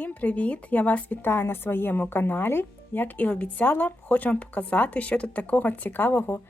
Всім привіт! Я вас вітаю на своєму каналі. Як і обіцяла, хочу вам показати, що тут такого цікавого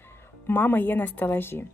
у мами є на стелажі.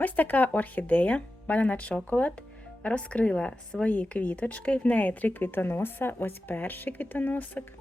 Ось така орхідея, банана чоколад, розкрила свої квіточки. В неї три квітоноса. Ось перший квітоносик.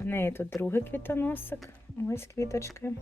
В неї тут другий квітоносик. Ось квіточки.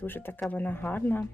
Дуже така вона гарна.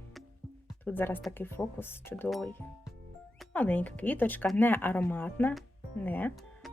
Тут зараз такий фокус чудовий. Маленька квіточка, не ароматна, не,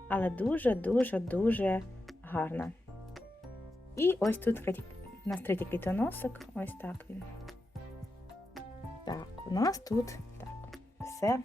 але дуже-дуже-дуже гарна. І ось тут у нас третій квітоносик, ось так він. Так, у нас тут так, все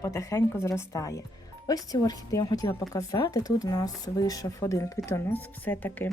потихеньку зростає. Ось цю орхідею я вам хотіла показати. Тут у нас вийшов один квітонос, все-таки.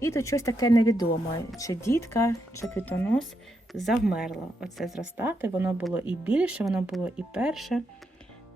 І тут щось таке невідоме, чи дітка, чи квітонос завмерло оце зростати. Воно було і більше, воно було і перше.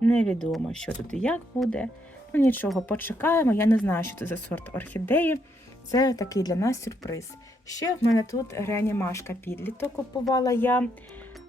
Невідомо, що тут і як буде. Нічого, почекаємо. Я не знаю, що це за сорт орхідеї. Це такий для нас сюрприз. Ще в мене тут реанімашка підліток купувала я.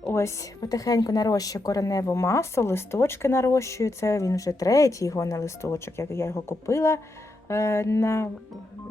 Ось, потихеньку нарощую кореневу масу, листочки нарощую. Це він вже третій його на листочок, як я його купила. е, На,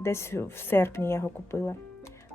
Десь в серпні я його купила.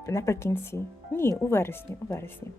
Наприкінці. Ні, у вересні, у вересні.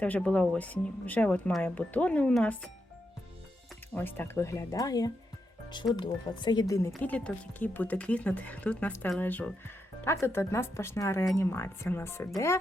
Це вже була осінь. Вже от має бутони у нас. Ось так виглядає. Чудово. Це єдиний підліток, який буде квітнути тут на стележу. Так, тут одна сплошна реанімація у нас іде.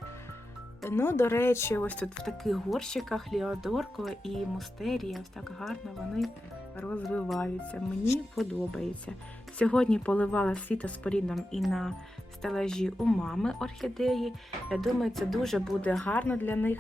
Ну, до речі, ось тут в таких горщиках Ліодорко і Мустерія, ось так гарно вони розвиваються. Мені подобається. Сьогодні поливала світоспорідом і на стелажі у мами орхідеї. Я думаю, це дуже буде гарно для них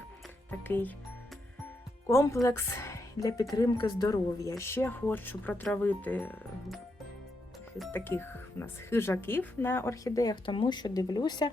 такий комплекс для підтримки здоров'я. Ще хочу протравити е, таких у нас хижаків на орхідеях, тому що дивлюся,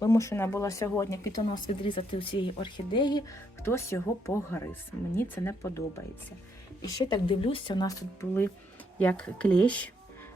вимушена була сьогодні пітонос відрізати у цієї орхідеї, хтось його погриз. Мені це не подобається. І ще так дивлюся, у нас тут були як клещ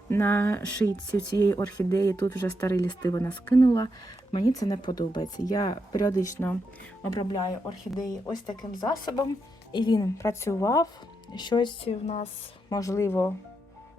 на шийці цієї орхідеї. Тут вже старі лісти вона скинула. Мені це не подобається. Я періодично обробляю орхідеї ось таким засобом, і він працював. Щось в нас, можливо,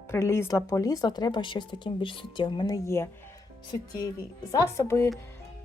прилізло, полізло, треба щось таким більш суттєвим. У мене є суттєві засоби.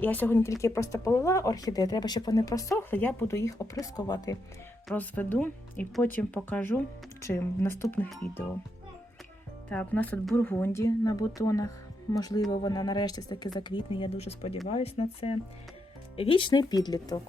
Я сьогодні тільки просто полила орхідеї, треба, щоб вони просохли, я буду їх оприскувати, розведу і потім покажу чим в наступних відео. Так, у нас тут бургунді на бутонах. Можливо, вона нарешті таки заквітне, я дуже сподіваюся на це. Вічний підліток.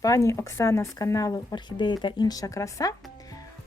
Пані Оксана з каналу Орхідеї та інша краса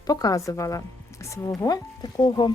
показувала свого такого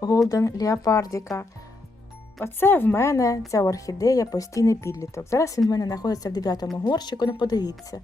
голден леопардіка. Оце в мене ця орхідея постійний підліток. Зараз він в мене знаходиться в 9-му горщику. Ну, подивіться,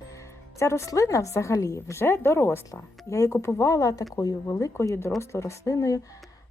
ця рослина взагалі вже доросла. Я її купувала такою великою дорослою рослиною.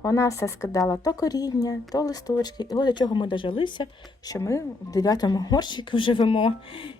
Вона все скидала то коріння, то листочки. І от до чого ми дожилися, що ми в 9 горщику живемо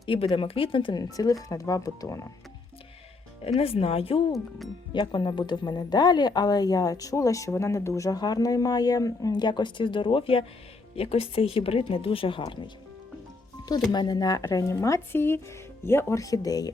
і будемо квітнути цілих на два бутона. Не знаю, як вона буде в мене далі, але я чула, що вона не дуже гарної має якості здоров'я. Якось цей гібрид не дуже гарний. Тут у мене на реанімації є орхідеї.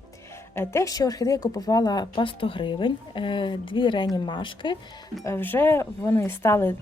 Е, Те, що орхідеї купувала по 100 гривень, е, дві реанімашки, е, вже вони стали,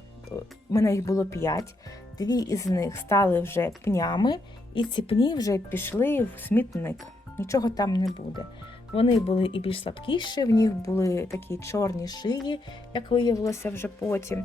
в мене їх було 5, дві із них стали вже пнями, і ці пні вже пішли в смітник. Нічого там не буде. Вони були і більш слабкіші, в них були такі чорні шиї, як виявилося вже потім.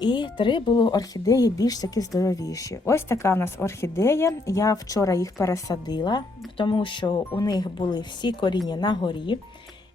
І три було орхідеї більш такі здоровіші. Ось така у нас орхідея. Я вчора їх пересадила, тому що у них були всі коріння на горі.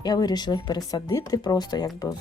Я вирішила їх пересадити, просто якби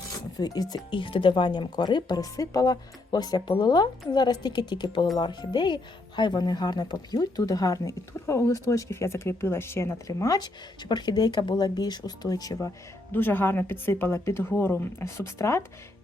із їх додаванням кори пересипала. Ось я полила. Зараз тільки-тільки полила орхідеї. Хай вони гарно поп'ють. Тут гарний і турго у листочків. Я закріпила ще на тримач, щоб орхідейка була більш устойчива. Дуже гарно підсипала під гору субстрат.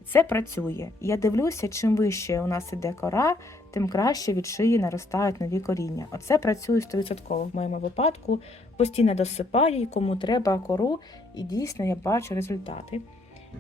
Це працює. Я дивлюся, чим вище у нас іде кора, тим краще від шиї наростають нові коріння. Оце працює 100% в моєму випадку. Постійно досипаю, кому треба кору, і дійсно я бачу результати.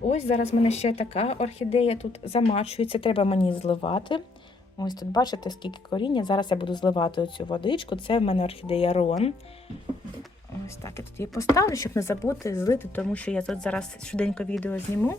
Ось зараз в мене ще така орхідея тут замачується, треба мені зливати. Ось тут бачите, скільки коріння. Зараз я буду зливати цю водичку. Це в мене орхідея Рон. Ось так я тут її поставлю, щоб не забути злити, тому що я тут зараз швиденько відео зніму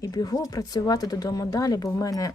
і бігу працювати додому далі, бо в мене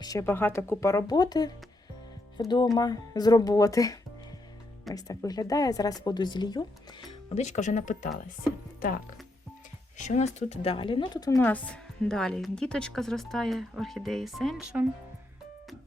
ще багато купа роботи вдома з роботи. Ось так виглядає. Зараз воду зілью. Водичка вже напиталася. Так, що у нас тут далі? Ну, тут у нас далі діточка зростає орхідеї Сеншон.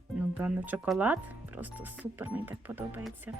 Ну, певно, чоколад. Просто супер, мені так подобається.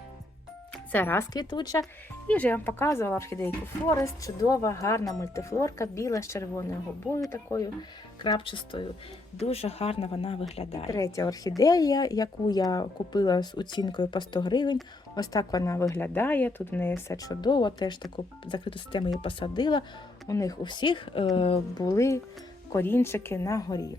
Це раз квітуча. І вже я вам показувала орхідейку Форест. Чудова, гарна мультифлорка, біла з червоною губою такою крапчастою. Дуже гарно вона виглядає. Третя орхідея, яку я купила з оцінкою по 100 гривень. Ось так вона виглядає. Тут в неї все чудово. Теж таку закриту систему її посадила. У них у всіх е, були корінчики на горі.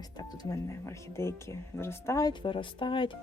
Ось так тут в мене орхідейки зростають, виростають.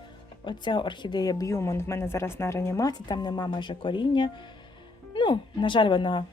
Оця орхідея Б'юмон в мене зараз на реанімації, там нема майже коріння. Ну, на жаль, вона,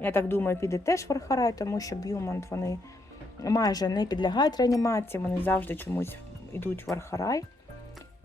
я так думаю, піде теж в архарай, тому що Б'юмонт вони майже не підлягають реанімації, вони завжди чомусь йдуть в архарай.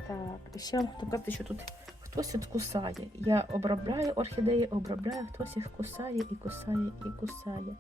Так, ще вам хочу казати, що тут хтось тут кусає. Я обробляю орхідеї, обробляю, хтось їх кусає і кусає і кусає.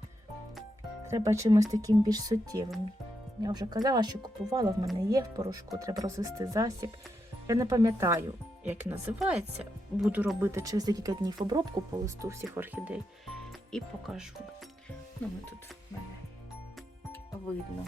Треба чимось таким більш суттєвим. Я вже казала, що купувала, в мене є в порошку, треба розвести засіб. Я не пам'ятаю, як називається. Буду робити через декілька днів обробку по листу всіх орхідей і покажу. Ну, тут в мене видно.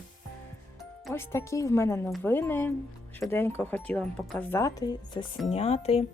Ось такі в мене новини. Швиденько хотіла вам показати, засняти.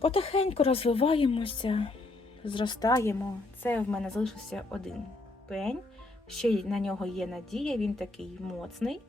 Потихеньку розвиваємося, зростаємо. Це в мене залишився один пень. Ще на нього є надія, він такий моцний.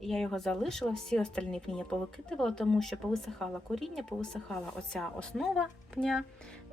Я його залишила, всі остальні пні я повикидувала, тому що повисихала коріння, повисихала оця основа пня.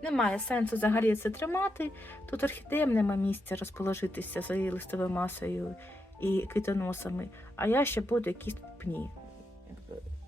Немає сенсу взагалі це тримати. Тут орхідеям нема місця розположитися своєю листовою масою і квітоносами. А я ще буду якісь пні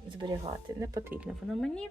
зберігати. Не потрібно воно мені.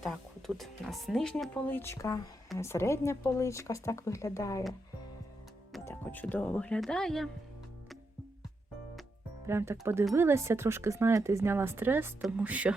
Так, тут у нас нижня поличка, середня поличка, так виглядає. Так чудово виглядає. Прям так подивилася, трошки, знаєте, зняла стрес, тому що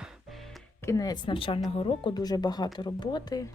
кінець навчального року, дуже багато роботи.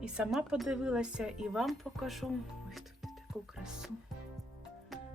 І сама подивилася, і вам покажу ось тут таку красу.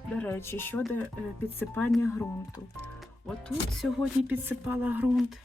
До речі, щодо е, підсипання ґрунту. Отут сьогодні підсипала ґрунт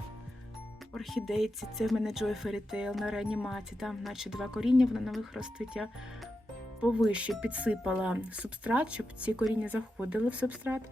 орхідейці. Це в мене Joy Fairy Tale на реанімації. Там, наче два коріння, вона нових ростить. Я повище підсипала субстрат, щоб ці коріння заходили в субстрат.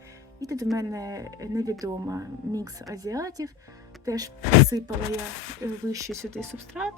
І тут в мене невідома мікс азіатів. Теж підсипала я е, вище сюди субстрат.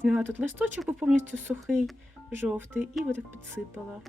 Зняла тут листочок, був повністю сухий, жовтий, і отак підсипала.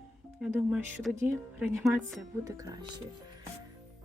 Я думаю, що тоді реанімація буде краще.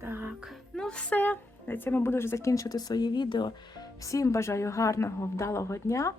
Так, ну все. На цьому буду вже закінчувати своє відео. Всім бажаю гарного, вдалого дня,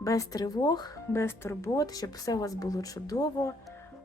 без тривог, без турбот, щоб все у вас було чудово.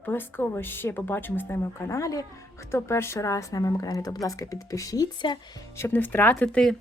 Обов'язково ще побачимось на моєму каналі. Хто перший раз на моєму каналі, то, будь ласка, підпишіться, щоб не втратити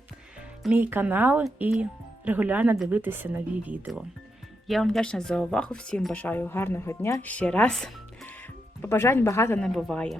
мій канал і регулярно дивитися нові відео. Я вам вдячна за увагу. Всім бажаю гарного дня ще раз. Побажань багато не буває.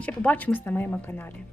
Ще побачимось на моєму каналі.